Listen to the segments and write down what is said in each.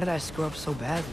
How did I screw up so badly?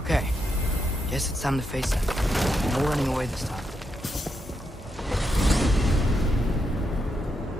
Okay. Guess it's time to face it. No running away this time.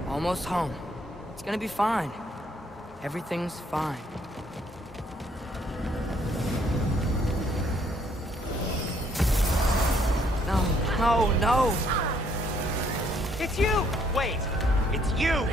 Almost home. It's gonna be fine. Everything's fine. No, no, no! It's you! Wait, it's you!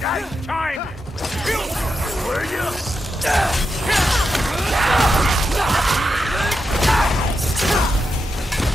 Nice time! Where you?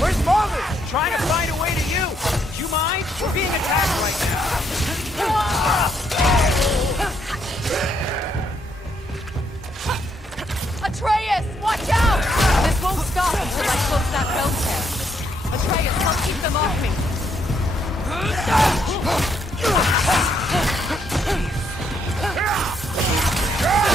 Where's Marvin? Trying to find a way to you. Do you mind? We're being attacked right now. Atreus, watch out! This won't stop until I close that belt here. Atreus, help keep them off me. Ah!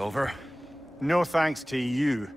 Over? No thanks to you.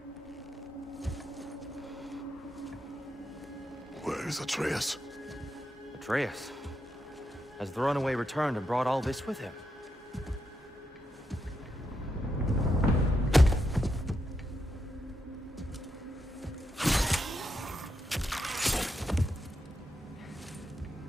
Where is Atreus? Atreus. Has the runaway returned and brought all this with him?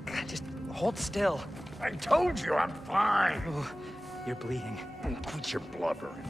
God, Just hold still. I told you I'm fine. Oh, you're bleeding. Quit your blubbering.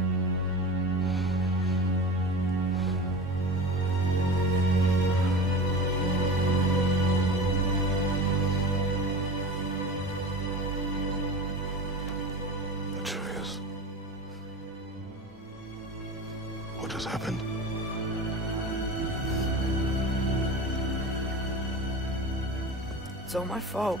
My fault.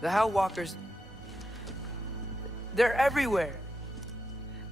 The Hellwalkers... They're everywhere.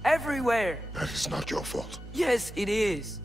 Everywhere. That is not your fault. Yes, it is.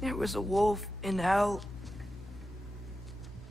There was a wolf in hell.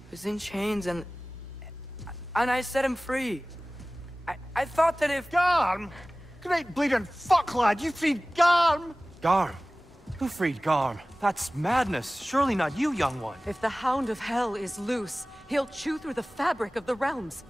He was in chains and... And I set him free. I, I thought that if... Garm? Great bleeding fuck, lad. You freed Garm? Garm? Who freed Garm? That's madness. Surely not you, young one. If the Hound of Hel is loose, he'll chew through the fabric of the realms.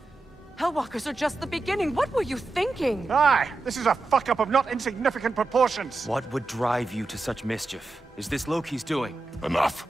Hellwalkers are just the beginning. What were you thinking? Aye, this is a fuck up of not insignificant proportions. What would drive you to such mischief? Is this Loki's doing? Enough.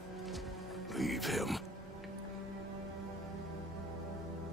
Leave him.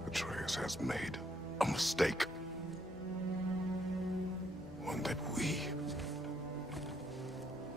Atreus has made a mistake. One that we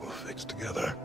will fix together.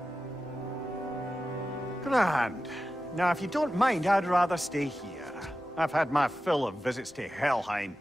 Grand. Now, if you don't mind, I'd rather stay here. I've had my fill of visits to Helheim.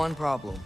One problem.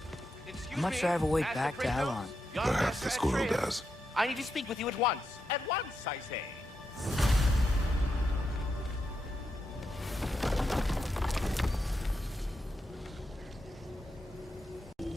Excuse How much me, I have a way back to Kratos? Elon? Young Perhaps the squirrel does. I need to speak with you at once. At once, I say.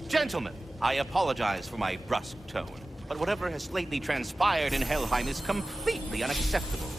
Gentlemen, I apologize for my brusque tone, but whatever has lately transpired in Helheim is completely unacceptable.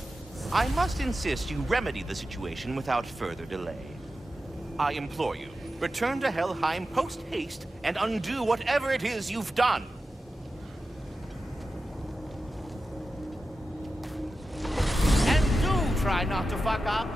I must insist you remedy the situation without further delay. I implore you, return to Helheim post-haste and undo whatever it is you've done. And do try not to fuck up.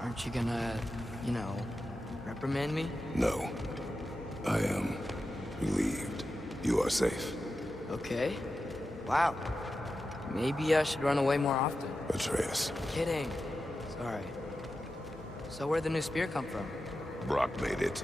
Aren't you gonna, you know, reprimand me? No. I am relieved. You are safe. Okay. Wow. Maybe I should run away more often. Atreus. Kidding. Sorry. So where'd the new spear come from? Brok made it.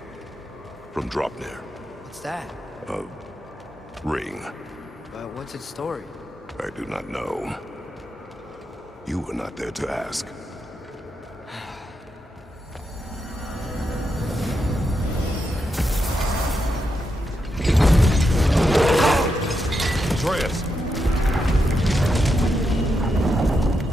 From Draupnir. What's that? A ring. But what's its story? I do not know. You were not there to ask.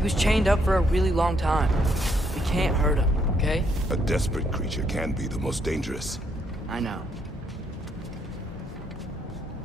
He was chained up for a really long time. We can't hurt him, okay? A desperate creature can be the most dangerous. I know.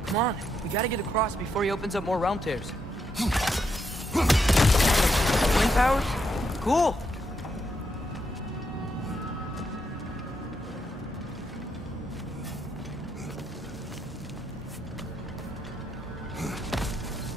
Come on, we gotta get across before he opens up more realm tears. Wind powers? Cool.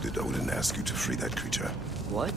Did Odin ask you to free that creature? What?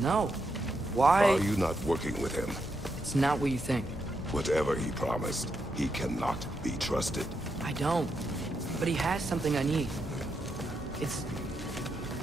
No. Why? Are you not working with him? It's not what you think. Whatever he promised, he cannot be trusted. I don't. But he has something I need. It's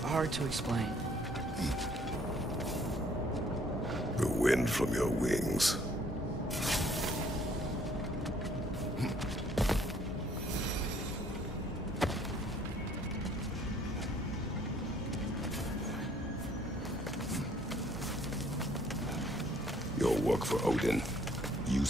hard to explain. The wind from your wings.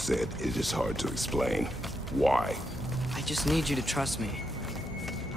Said it is hard to explain. Why? I just need you to trust me.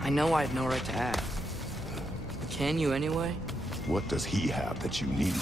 I know I have no right to act. Can you anyway? What does he have that you need?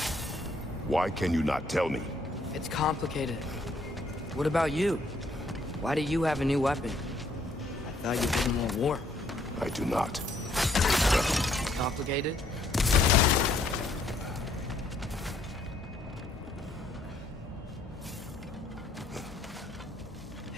Why can you not tell me? It's complicated. What about you? Why do you have a new weapon? I thought you didn't want war. I do not. Complicated?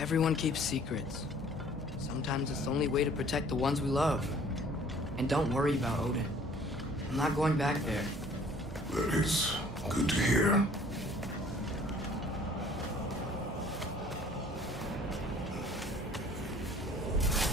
Everyone keeps secrets. Sometimes it's the only way to protect the ones we love. And don't worry about Odin. I'm not going back there. That is good to hear.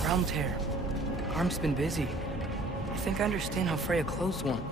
Realm tear. Arm's been busy. I think I understand how Freya closed one.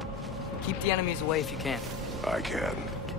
Keep the enemies away if you can. I can.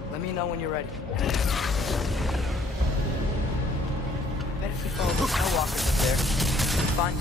Let me know when you're ready. Walkers up there, find.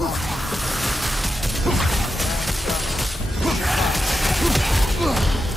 Almost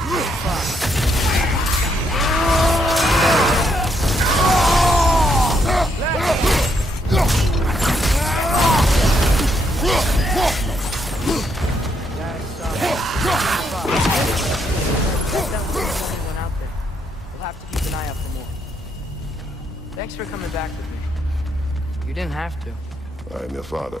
father.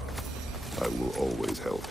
I will always help.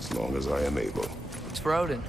As long as I am able. It's for Odin.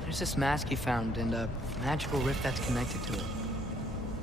There's this mask he found and a magical rift that's connected to it.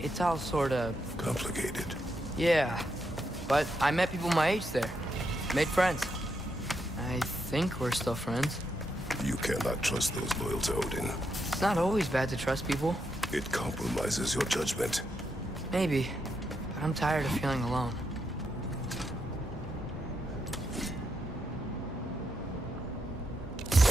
It's all sort of... Complicated. Yeah. But I met people my age there. Made friends. I think we're still friends. You cannot trust those loyal to Odin. It's not always bad to trust people. It compromises your judgment. Maybe. But I'm tired of feeling alone.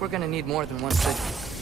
We're gonna need more than one city.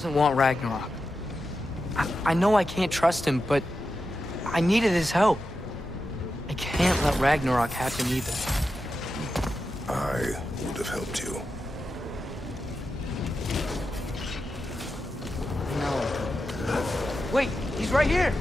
Doesn't want Ragnarok. I, I know I can't trust him, but I needed his help. I can't let Ragnarok happen either. I would have helped you. No. Wait, he's right here.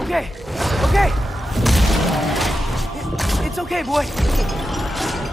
Okay, okay. It- it's okay, boy.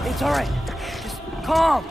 It's all right. Just calm.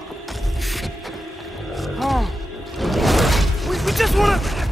Calm. We, we just wanna.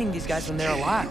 Fighting these guys when they're alive.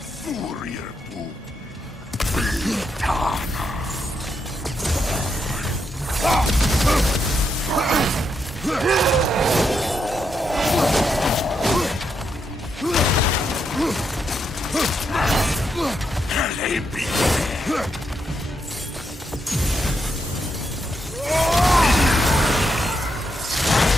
Throw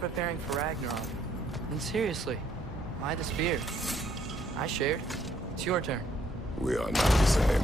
preparing for Ragnarok, then seriously, why the spear? I shared. It's your turn. We are not the same.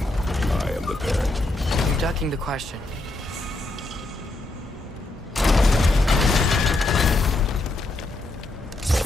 I am the parent. You're ducking the question.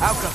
Alka.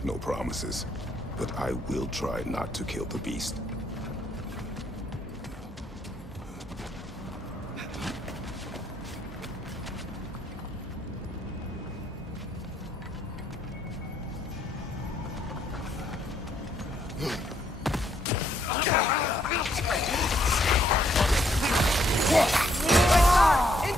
Make no promises, but I will try not to kill the beast.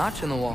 Notch in the wall.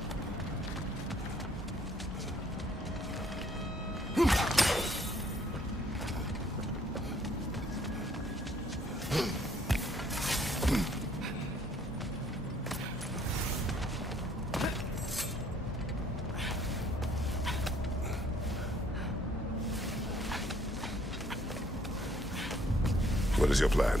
What is your plan?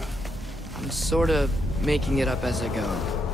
I'm sort of making it up as I go.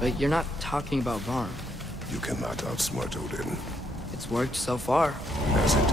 But you're not talking about Varn. You cannot outsmart Odin. It's worked so far. Has it?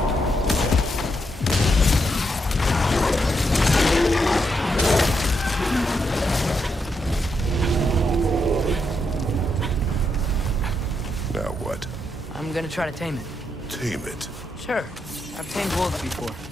Now what? I'm gonna try to tame it. Tame it. Sure. I've tamed wolves before.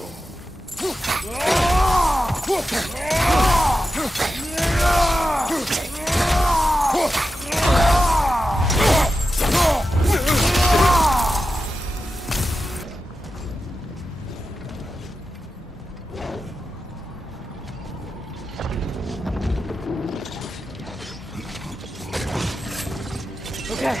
Okay.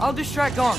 I'll distract Garm.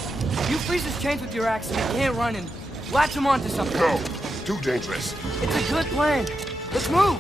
You freeze his chains with your axe and he can't run and latch him onto something. No! Too dangerous. It's a good plan. Let's move!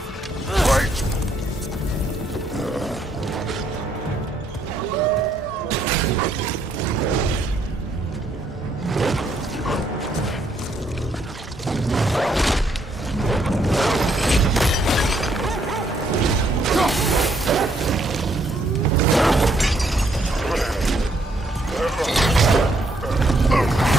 Wait!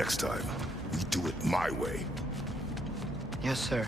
Next time, we do it my way. Yes, sir.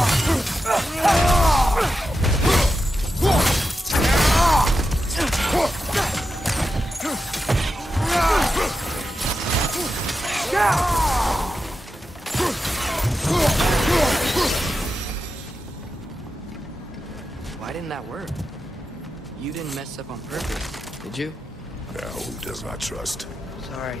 Now, who does not trust? Sorry,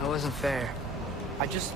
that wasn't fair. I just...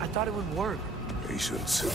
I thought it would work. Patience. We'll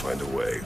find a way.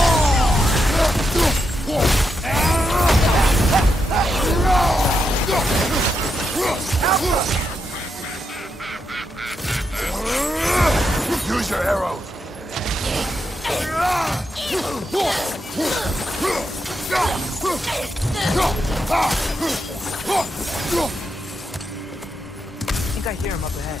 I hear him up ahead.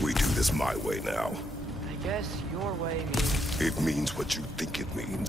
We do this my way now. I guess your way means... It means what you think it means.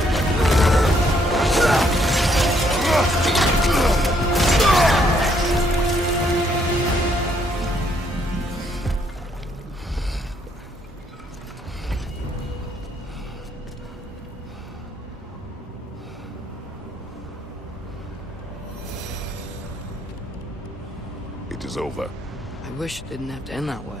Didn't have to end that way.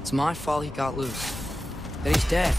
It's my fault he got loose. That he's dead.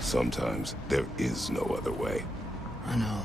Sometimes there is no other way. I know.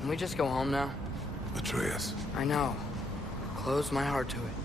Can we just go home now? Atreus, I know. Close my heart to it.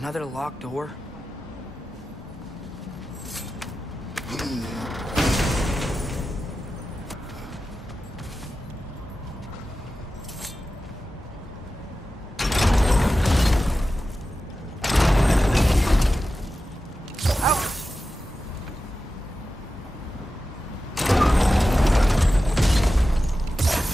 Another locked door?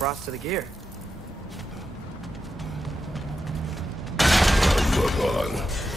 Frost to the gear. Look on.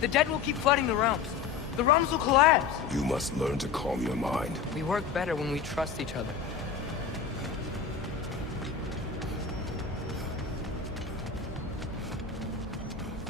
The dead will keep flooding the realms. The realms will collapse. You must learn to calm your mind. We work better when we trust each other.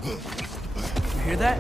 You hear that?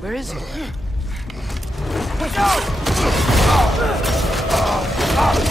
Where is he?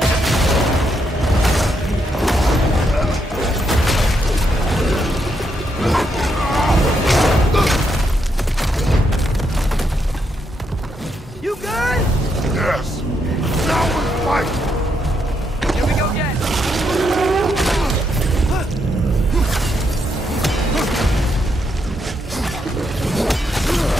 No!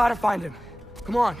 Gotta find him. Come on.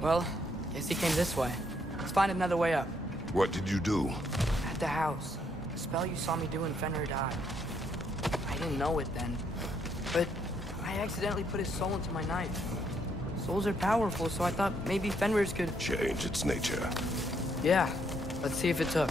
Well, guess he came this way. Let's find another way up. What did you do? At the house. The spell you saw me do when Fenrir died. I didn't know it then. But I accidentally put his soul into my knife. Souls are powerful, so I thought maybe Fenrir's could... Change its nature. Yeah. Let's see if it took.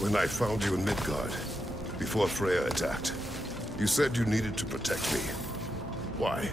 When I found you in Midgard, before Freya attacked, you said you needed to protect me. Why?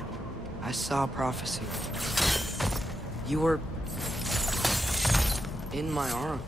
I saw a prophecy. You were... in my arms.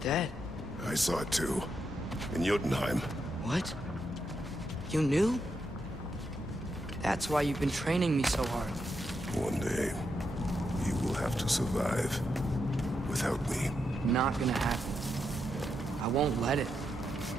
Dead. I saw it too. In Jotunheim. What? You knew? That's why you've been training me so hard. One day, you will have to survive without me. Not gonna happen. I won't let it.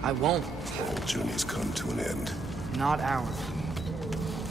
I won't. All journeys come to an end. Not ours.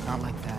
Not like that.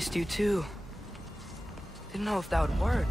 Missed you too. Didn't know if that would work.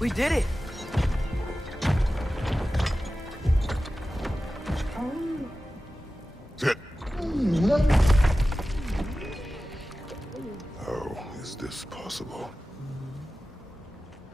We did it! Sit. How is this possible?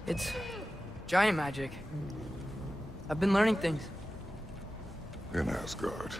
It's giant magic. I've been learning things. In Asgard.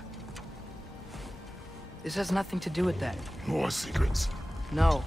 This has nothing to do with that. More secrets. No.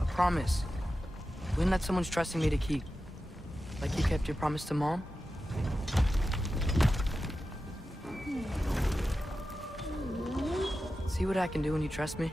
A promise. One that someone's trusting me to keep. Like you kept your promise to Mom? See what I can do when you trust me?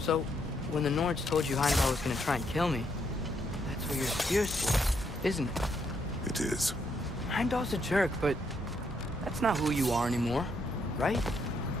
So, when the Norns told you Heimdall was gonna try and kill me, that's what your spear's for, isn't it? It is. Heimdall's a jerk, but that's not who you are anymore, right?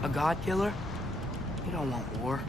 A god killer? You don't want war.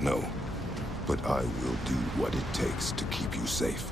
No. But I will do what it takes to keep you safe.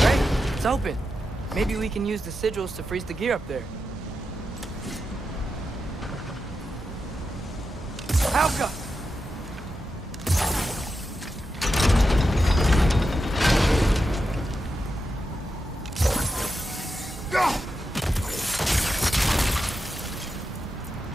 Great, it's open. Maybe we can use the sigils to freeze the gear up there. Helga!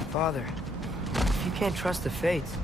Father, if you can't trust the fates,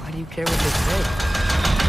why do you care what they say?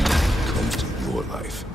When it comes to your life,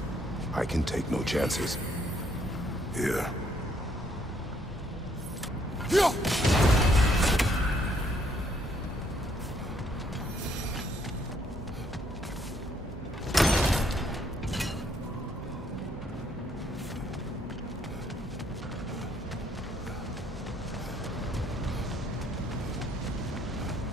I can take no chances. Here. Look,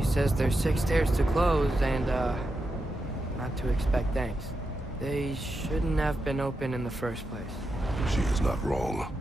She says there's six stairs to close and, uh, not to expect thanks. They shouldn't have been open in the first place. She is not wrong.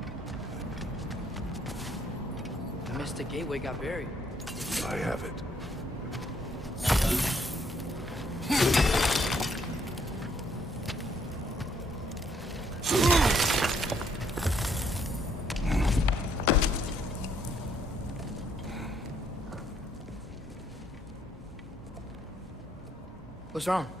What's wrong?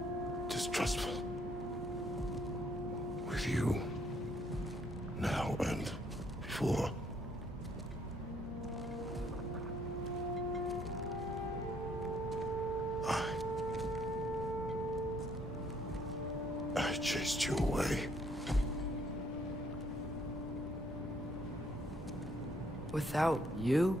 You,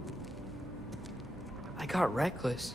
I got reckless.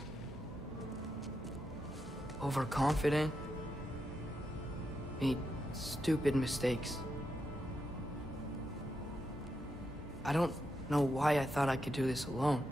Overconfident. Made stupid mistakes. I don't know why I thought I could do this alone.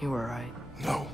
You were right. No.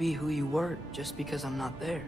Be who you were just because I'm not there.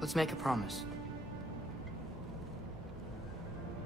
Let's make a promise.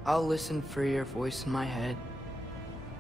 I'll listen for your voice in my head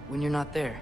when you're not there.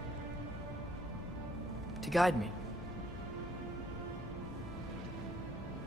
To guide me.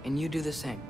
And you do the same.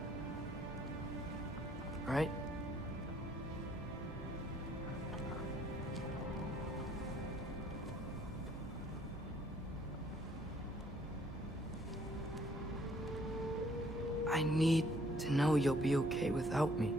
You'll be okay without me.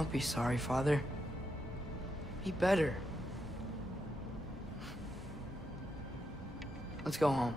Don't be sorry, Father. Be better. Let's go home.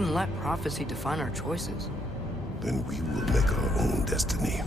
Shouldn't let prophecy define our choices. Then we will make our own destiny.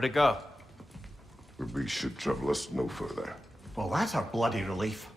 Did it go? The should trouble us no further. Well, that's a bloody relief.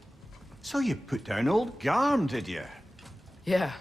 So you put down old Garm, did you? Yeah,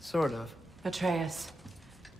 sort of. Atreus,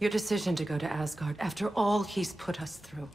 your decision to go to Asgard after all he's put us through.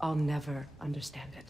I'll never understand it.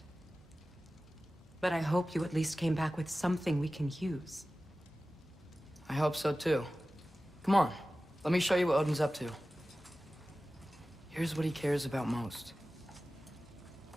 But I hope you at least came back with something we can use. I hope so too. Come on, let me show you what Odin's up to. Here's what he cares about most.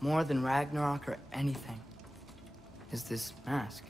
More than Ragnarok or anything. Is this mask.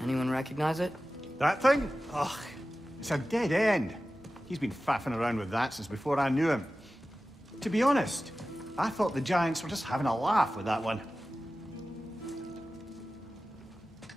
Anyone recognize it? That thing? Ugh, it's a dead end. He's been faffing around with that since before I knew him. To be honest, I thought the Giants were just having a laugh with that one.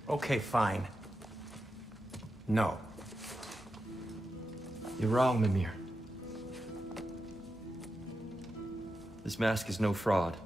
Okay, fine. No. You're wrong, Mimir. This mask is no fraud.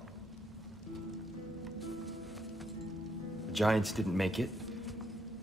The Giants didn't make it,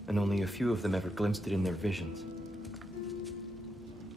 and only a few of them ever glimpsed it in their visions.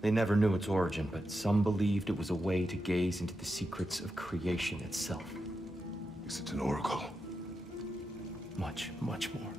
They never knew its origin, but some believed it was a way to gaze into the secrets of creation itself. Is it an oracle? Much, much more.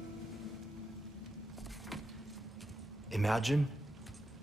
Imagine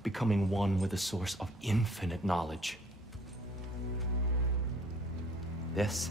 becoming one with a source of infinite knowledge. This.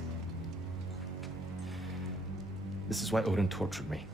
This is why Odin tortured me.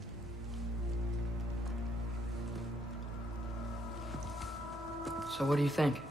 So what do you think?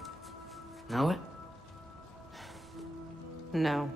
Know it? No.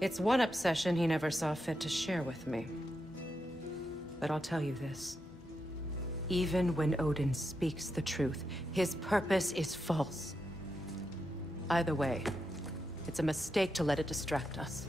It's one obsession he never saw fit to share with me. But I'll tell you this. Even when Odin speaks the truth, his purpose is false. Either way, it's a mistake to let it distract us.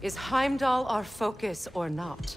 Is Heimdall our focus or not?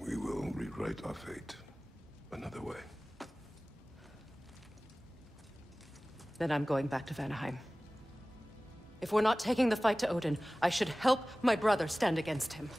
We will rewrite our fate another way. Then I'm going back to Vanaheim. If we're not taking the fight to Odin, I should help my brother stand against him.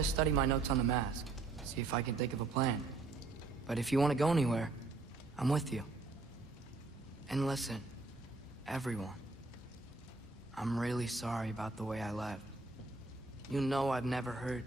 Gonna study my notes on the mask. See if I can think of a plan. But if you want to go anywhere, I'm with you. And listen, everyone. I'm really sorry about the way I left. You know I've never hurt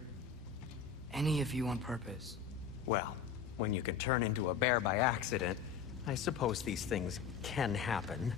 any of you on purpose. Well, when you can turn into a bear by accident, I suppose these things can happen.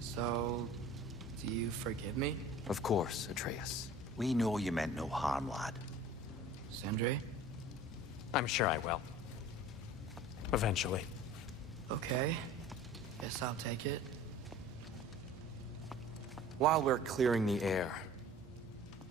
So, do you forgive me, Of course, Atreus. We know you meant no harm, lad. Sindri? I'm sure I will. Eventually. Okay. Guess I'll take it. While we're clearing the air,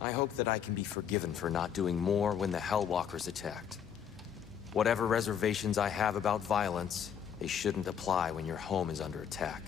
I hope that I can be forgiven for not doing more when the Hellwalkers attacked. Whatever reservations I have about violence, they shouldn't apply when your home is under attack.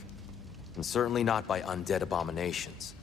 And certainly not by undead abominations.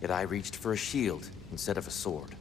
Yet I reached for a shield instead of a sword.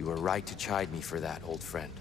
You were right to chide me for that, old friend.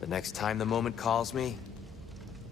The next time the moment calls me,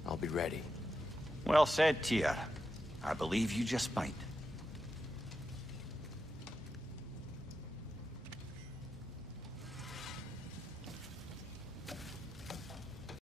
I'll be ready. Well said, Tyr. I believe you just might.